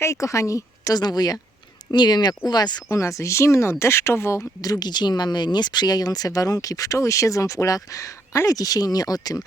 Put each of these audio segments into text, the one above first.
Hej kochani, to znowu ja. Nie wiem jak u Was, u nas zimno, deszczowo, drugi dzień mamy niesprzyjające warunki, pszczoły siedzą w ulach, ale dzisiaj nie o tym.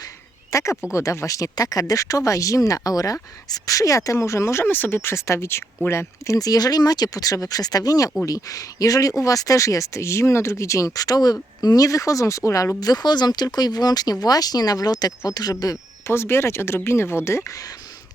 Taka pogoda, właśnie taka deszczowa, zimna aura sprzyja temu, że możemy sobie przestawić ule. Więc jeżeli macie potrzebę przestawienia uli, jeżeli u Was też jest zimno drugi dzień, pszczoły nie wychodzą z ula lub wychodzą tylko i wyłącznie właśnie na wlotek po to, żeby pozbierać odrobiny wody,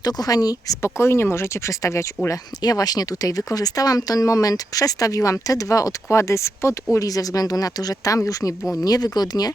to kochani, spokojnie możecie przestawiać ule. Ja właśnie tutaj wykorzystałam ten moment, przestawiłam te dwa odkłady spod uli ze względu na to, że tam już mi było niewygodnie.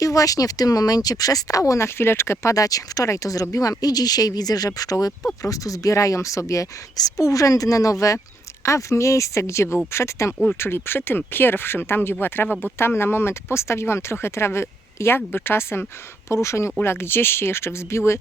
I właśnie w tym momencie przestało na chwileczkę padać. Wczoraj to zrobiłam i dzisiaj widzę, że pszczoły po prostu zbierają sobie współrzędne nowe, a w miejsce, gdzie był przedtem ul, czyli przy tym pierwszym, tam gdzie była trawa, bo tam na moment postawiłam trochę trawy, jakby czasem po ruszeniu ula gdzieś się jeszcze wzbiły,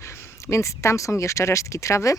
więc tam są jeszcze resztki trawy.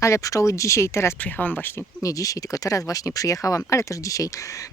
Ale pszczoły dzisiaj, teraz przyjechałam właśnie, nie dzisiaj, tylko teraz właśnie przyjechałam, ale też dzisiaj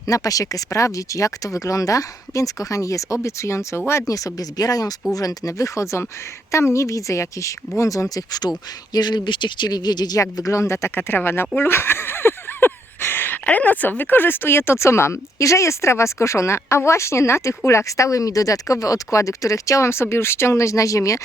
na pasiekę sprawdzić, jak to wygląda. Więc, kochani, jest obiecująco, ładnie sobie zbierają współrzędne, wychodzą. Tam nie widzę jakichś błądzących pszczół. Jeżeli byście chcieli wiedzieć, jak wygląda taka trawa na ulu, ale no co, wykorzystuję to, co mam. I że jest trawa skoszona, a właśnie na tych ulach stały mi dodatkowe odkłady, które chciałam sobie już ściągnąć na ziemię,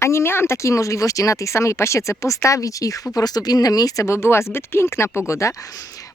a nie miałam takiej możliwości na tej samej pasiece postawić ich po prostu w inne miejsce, bo była zbyt piękna pogoda.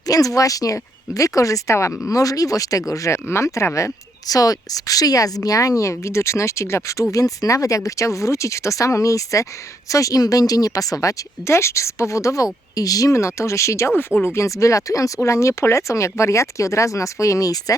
Więc właśnie wykorzystałam możliwość tego, że mam trawę, co sprzyja zmianie widoczności dla pszczół, więc nawet jakby chciał wrócić w to samo miejsce, coś im będzie nie pasować. Deszcz spowodował i zimno to, że siedziały w ulu, więc wylatując ula nie polecą jak wariatki od razu na swoje miejsce,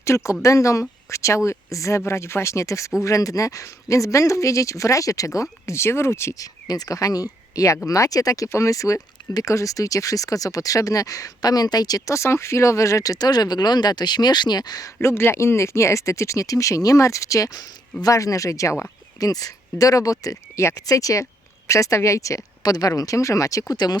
tylko będą chciały zebrać właśnie te współrzędne, więc będą wiedzieć w razie czego, gdzie wrócić. Więc kochani, jak macie takie pomysły, wykorzystujcie wszystko, co potrzebne. Pamiętajcie, to są chwilowe rzeczy. To, że wygląda to śmiesznie lub dla innych nieestetycznie, tym się nie martwcie. Ważne, że działa. Więc do roboty. Jak chcecie, przestawiajcie pod warunkiem, że macie ku temu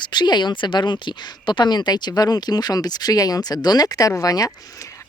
sprzyjające warunki. Bo pamiętajcie, warunki muszą być sprzyjające do nektarowania,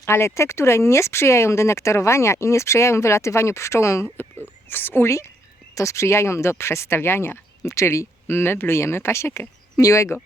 ale te, które nie sprzyjają do nektarowania i nie sprzyjają wylatywaniu pszczołom z uli, to sprzyjają do przestawiania, czyli meblujemy pasiekę. Miłego!